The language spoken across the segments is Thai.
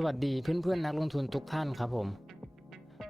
สวัสดีเพื่อนๆนักลงทุนทุกท่านครับผม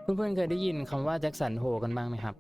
เพื่อนๆเคยได้ยินคำว่าแจ็คสันโฮกันบ้างไหมครับ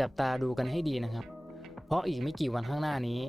จับตาดูกันให้ดีนะครับ เพราะอีกไม่กี่วันข้างหน้านี้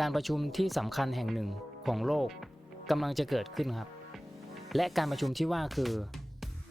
การประชุมที่สำคัญแห่งหนึ่งของโลกกำลังจะเกิดขึ้นครับ และการประชุมที่ว่าคือ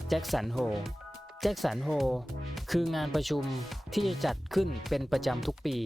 แจ็คสันโฮแจ็คสันโฮคืองานประชุมที่จะจัดขึ้นเป็นประจำทุกปี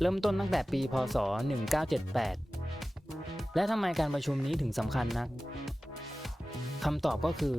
เริ่มต้นตั้งแต่ปี พศ 1978 และทำไมการประชุมนี้ถึงสำคัญนักำตอบก็คือ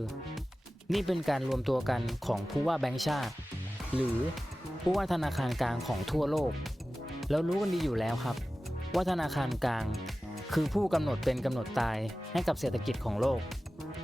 นี่เป็นการรวมตัวกันของผู้ว่าแบงก์ชาติ หรือผู้ว่าธนาคารกลางของทั่วโลก แล้วรู้กันดีอยู่แล้วครับ ว่าธนาคารกลาง คือผู้กำหนดเป็นกำหนดตายให้กับเศรษฐกิจของโลก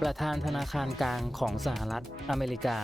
ประธานธนาคารกลางของสหรัฐอเมริกา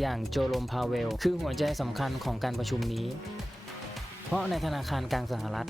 อย่างโจโรมพาเวล คือหัวใจสำคัญของการประชุมนี้ เพราะในธนาคารกลางสหรัฐ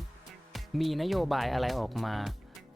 มีนโยบายอะไรออกมา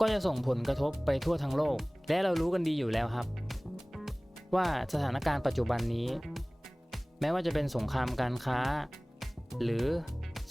ก็จะส่งผลกระทบไปทั่วทั้งโลก และเรารู้กันดีอยู่แล้วครับ ว่าสถานการณ์ปัจจุบันนี้ แม้ว่าจะเป็นสงครามการค้า หรือ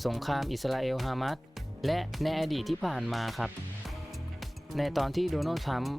สงครามอิสราเอลฮามาสและในอดีตที่ผ่านมาครับ ในตอนที่โดนัลด์ทรัมป์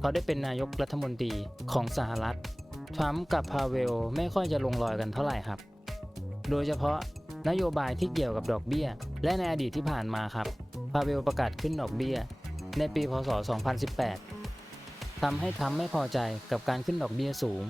เขาได้เป็นนายกรัฐมนตรีของสหรัฐทรัมป์กับพาเวลไม่ค่อยจะลงรอยกันเท่าไหร่ครับ โดยเฉพาะนโยบายที่เกี่ยวกับดอกเบี้ย และในอดีตที่ผ่านมาครับ พาเวลประกาศขึ้นดอกเบี้ย ในปีพศ 2018 ทำให้ทรัมป์ไม่พอใจกับการขึ้นดอกเบี้ยสูง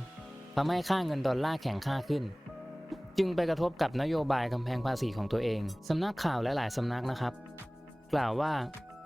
ทำให้ค่าเงินดอลลาร์แข็งค่าขึ้น จึงไปกระทบกับนโยบายกำแพงภาษีของตัวเอง สำนักข่าวและหลายสำนักนะครับ กล่าวว่า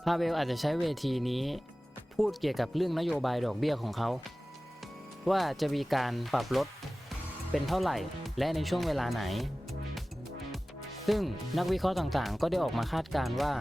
พาเวลอาจจะใช้เวทีนี้ พูดเกี่ยวกับเรื่องนโยบายดอกเบี้ยของเขา ว่าจะมีการปรับลดเป็นเท่าไหร่และในช่วงเวลาไหน ซึ่งนักวิเคราะห์ต่างๆ ก็ได้ออกมาคาดการณ์ว่า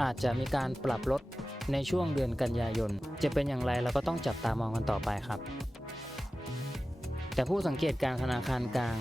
อาจจะมีการปรับลด ในช่วงเดือนกันยายน จะเป็นอย่างไรเราก็ต้องจับตามองกันต่อไปครับ แต่ผู้สังเกตการธนาคารกลาง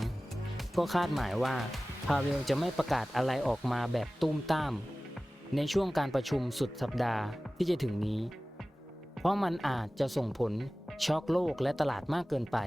ก็คาดหมายว่าพาเวลจะไม่ประกาศอะไรออกมาแบบตุ้มต้าม ในช่วงการประชุมสุดสัปดาห์ที่จะถึงนี้ เพราะมันอาจจะส่งผลช็อกโลกและตลาดมากเกินไป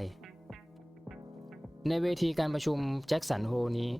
ในเวทีการประชุมแจ็คสันโฮนี้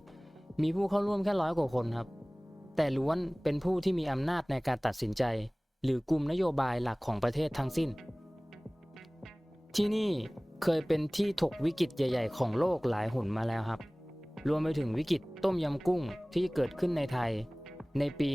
มีผู้เข้าร่วมแค่ร้อยกว่าคนครับ แต่ล้วนเป็นผู้ที่มีอำนาจในการตัดสินใจ หรือกลุ่มนโยบายหลักของประเทศทั้งสิ้น ที่นี่เคยเป็นที่ถกวิกฤตใหญ่ ๆ ของโลกหลายหนมาแล้วครับ รวมไปถึงวิกฤตต้มยำกุ้งที่เกิดขึ้นในไทยในปี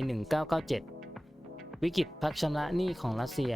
1997 วิกฤตพักชำระหนี้ของรัสเซีย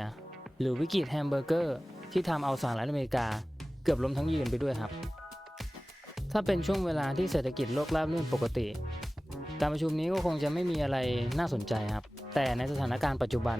หรือวิกฤตแฮมเบอร์เกอร์ที่ทำเอาสหรัฐอเมริกาเกือบล้มทั้งยืนไปด้วยครับ ถ้าเป็นช่วงเวลาที่เศรษฐกิจโลกราบรื่อนปกติ การประชุมนี้ก็คงจะไม่มีอะไรน่าสนใจครับ แต่ในสถานการณ์ปัจจุบัน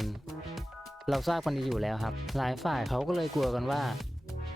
เราทราบกันดีอยู่แล้วครับ หลายฝ่ายเขาก็เลยกลัวกันว่า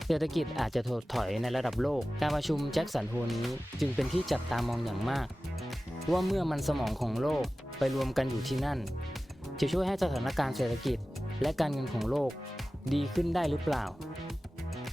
เศรษฐกิจอาจจะถดถอยในระดับโลก การประชุมแจ็คสันโฮนี้จึงเป็นที่จับตามองอย่างมาก ว่าเมื่อมันสมองของโลกไปรวมกันอยู่ที่นั่น จะช่วยให้สถานการณ์เศรษฐกิจและการเงินของโลกดีขึ้นได้หรือเปล่า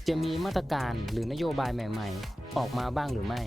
จะมีมาตรการหรือนโยบายใหม่ ๆ ออกมาบ้างหรือไม่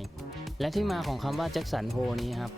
และที่มาของคำว่าแจ็คสันโฮนี้ครับ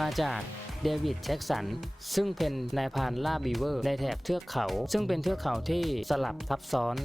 มาจาก เดวิดแจ็คสัน ซึ่งเป็นนายพานล่าบีเวอร์ ในแถบเทือกเขา ซึ่งเป็นเทือกเขาที่สลับทับซ้อน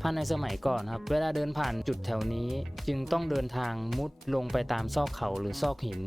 ผ่านในสมัยก่อนครับ เวลาเดินผ่านจุดแถวนี้ จึงต้องเดินทางมุดลงไปตามซอกเขาหรือซอกหิน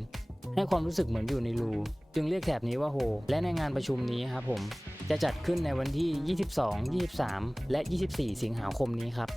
ให้ความรู้สึกเหมือนอยู่ในรู จึงเรียกแถบนี้ว่าโฮ และในงานประชุมนี้ครับผม จะจัดขึ้นในวันที่ 22 23 และ 24 สิงหาคมนี้ครับ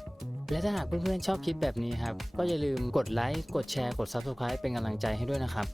และถ้าหากเพื่อนๆชอบคลิปแบบนี้ครับ ก็อย่าลืมกดไลค์ กดแชร์ กด Subscribe เป็นกำลังใจให้ด้วยนะครับ